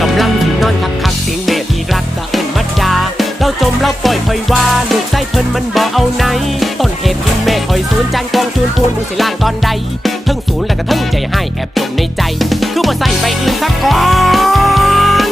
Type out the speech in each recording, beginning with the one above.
กำลังที่นอนคักคักๆเสียงเมที่รักกะเอินมัดดา เราจมเราปล่อยคอยว่าลูก พิ่นมันบ่เอาไหน ต้นเหตุที่แม่คอยศูนย์จานกองจูนปูนมึงสิล่างตอนใดทั้งศูนย์แล้วก็ทั้งใจให้แอบจมในใจ คือว่าใส่ใบอื่นสักก่อน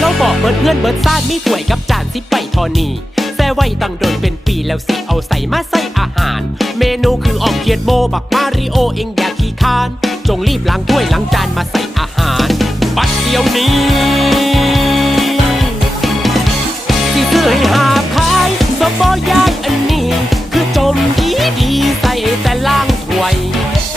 เราบอกเบิดเงินเบิดซาดมีถ้วยกับจานสิไปทอนีแซ่ไว้ตั้งโดนเป็นปีแล้วสิเอาใส่มาใส่อาหาร เมนูคือออมเขียดโบบักมาริโอเองอย่าขี้คาน จงรีบล้างถ้วยล้างจานมาใส่อาหารปัดเดียวนี้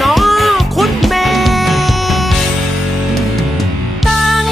นอคุณแม่ ตั้ง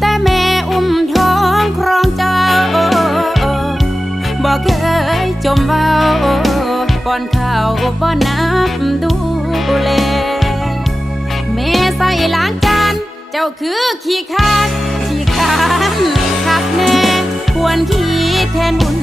แต่แม่อุ้มท้องครองเจ้า บอกเคยจมเบาป้อนข้าวป้อนน้ำดูแลแม่ใส่ล้างจานเจ้าคือขี้คานขี้คานคักแน่ควรคิดแทนบุญ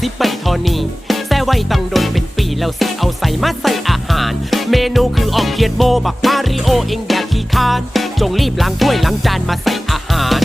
สิไปทอนีแซ่ไว้ตังโดนเป็นปีแล้วสิเอาใส่มาใส่อาหาร เมนูคือออกเขียดโบบักมาริโอเองอย่าขี้คาน จงรีบล้างถ้วยล้างจานมาใส่อาหาร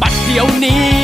ปัดเดี๋ยวนี้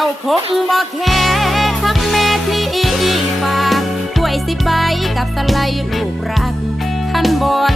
จ้าคงบ่แค่คักแม่ที่ฝากถ้วยสิใบกับสไลลูกรักท่านบ่ล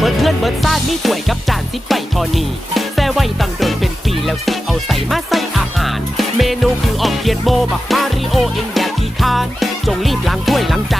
เบิดเพื่อนเบิดซ่านมีถ่วยกับจานสิไปทอนีแซ่ไว้ตั้งโดนเป็นปีแล้วสิเอาใส่มาใส่อาหาร เมนูคือออกเกียดโบบักมาริโอเองอย่าขี้คาน จงรีบล้างถ้วยล้างจานมาใส่อาหารปัดเดียวนี้